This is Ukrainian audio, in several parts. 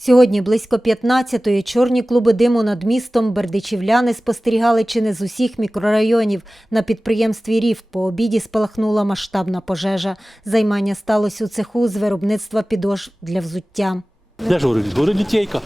Сьогодні близько 15-ї чорні клуби диму над містом бердичівляни спостерігали чи не з усіх мікрорайонів. На підприємстві «Рів» по обіді спалахнула масштабна пожежа. Займання сталося у цеху з виробництва підошв для взуття. Де ж говорить? Говорить літейка.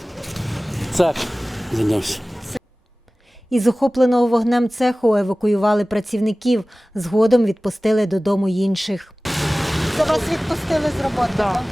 Цех зайнявся. Із охопленого вогнем цеху евакуювали працівників. Згодом відпустили додому інших. Це вас відпустили з роботи? Так.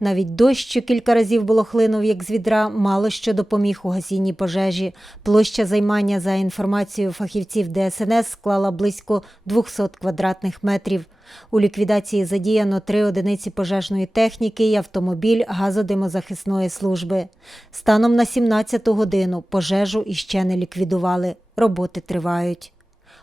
Навіть дощ, що кілька разів було хлинув, як з відра, мало що допоміг у гасінні пожежі. Площа займання, за інформацією фахівців ДСНС, склала близько 200 квадратних метрів. У ліквідації задіяно три одиниці пожежної техніки і автомобіль газодимозахисної служби. Станом на 17-ту годину пожежу іще не ліквідували. Роботи тривають.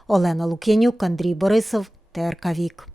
Олена Лук'янюк, Андрій Борисов, ТРК Вік.